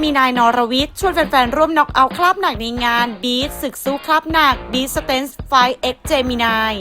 มีนายนรวิทย์ชวนแฟนๆ ร่วมน็อกเอาคราบหนักในงานบีสศึกสู้คราบหนักบีสเตนส์ไฟเอ็กเจมินาย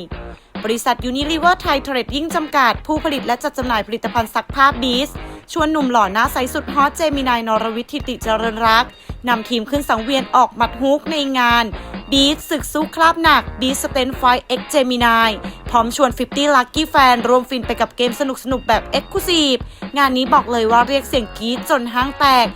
บริษัทยูนิลิเวอร์ไทยเทรดยิ่งจำกัด ผู้ผลิตและจัดจำหน่ายผลิตภัณฑ์ซักผ้าบีสชวนหนุ่มหล่อหน้าใสสุดฮอตเจมินายนรวิทย์ทิติเจริญรักนำทีมขึ้นสังเวียนออกหมัดฮุกในงานบีสศึกสู้คราบหนักบีสเตนไฟเอ็กเจมินายพร้อมชวน 50 Lucky Fan รวมฟินไปกับเกมสนุกๆแบบ e x c l u s i v e งานนี้บอกเลยว่าเรียกเสียงกรี๊ดจนห้างแตก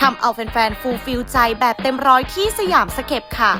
ทำเอาแฟนๆ ฟูลฟิลใจแบบเต็มร้อยที่สยามสเก็บค่ะ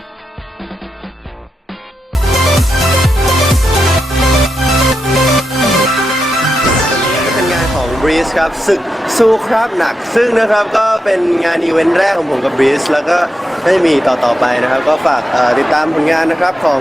เป็นงานของ Breeze ครับศึกสู้คราบหนัก ซึ่งนะครับก็เป็นงานอีเวนต์แรกของผมกับ Breeze แล้วก็ ได้มีต่อต่อๆไปนะครับ ก็ฝากติดตามผลงานนะครับของ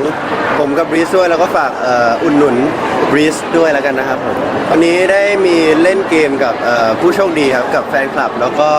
ผมกับ Breeze ด้วยแล้วก็ฝากอุดหนุน Breeze ด้วยแล้วกันนะครับผมวันนี้ได้มีเล่นเกมกับผู้โชคดีครับกับแฟนคลับ แล้วก็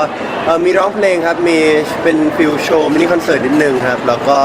มีร้องเพลงครับมีเป็นฟิลโชว์มินิคอนเสิร์ตนิดนึงครับแล้วก็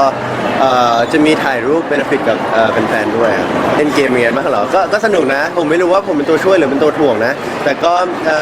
จะมีถ่ายรูปเบนฟิตกับแฟนๆด้วยครับเล่นเกมยังไงบ้างเหรอก็ก็สนุกนะ ผมไม่รู้ว่าผมเป็นตัวช่วยหรือเป็นตัวถ่วงนะ แต่ก็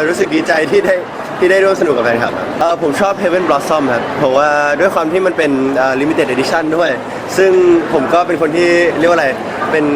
รู้สึกดีใจที่ได้ ที่ได้ร่วมสนุกกับแฟนคลับครับเอ่อผมชอบ Heaven Blossom ครับเพราะว่าด้วยความที่มันเป็นเอ่อ limited edition ด้วย ซึ่งผมก็เป็นคนที่เรียกว่าอะไรเป็น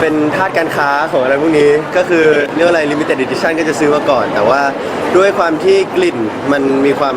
เป็นทาสการค้าของอะไรพวกนี้ก็คือเรียกว่าอะไร limited edition ก็จะซื้อมาก่อน แต่ว่าด้วยความที่กลิ่นมันมีความ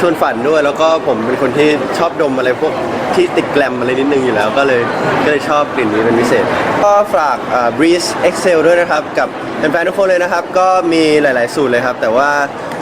ชวนฝันด้วย แล้วก็ผมเป็นคนที่ชอบดมอะไรพวกที่ติดแกลมอะไรนิดนึงอยู่แล้ว ก็เลยก็เลยชอบกลิ่นนี้เป็นพิเศษ ก็ฝาก Breeze Excel ด้วยนะครับ กับแฟนๆทุกคนเลยนะครับ ก็มีหลาย ๆ สูตรเลยครับ แต่ว่า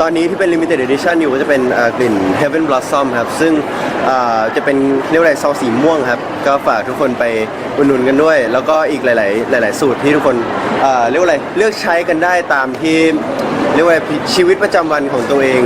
ตอนนี้ที่เป็น Limited Edition อยู่ก็จะเป็นกลิ่น Heaven Blossom ครับ ซึ่งจะเป็นเรียกว่าอะไรซองสีม่วงครับ ก็ฝากทุกคนไปอุดหนุนกันด้วย แล้วก็อีกหลาย ๆ หลาย ๆ สูตรที่ทุกคนเรียกว่าอะไรเลือกใช้กันได้ตามที่เรียกว่าชีวิตประจำวันของตัวเอง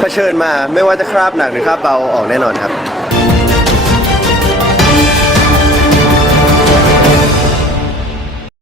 เผชิญมาไม่ว่าจะคราบหนักหรือคราบเบาออกแน่นอนครับ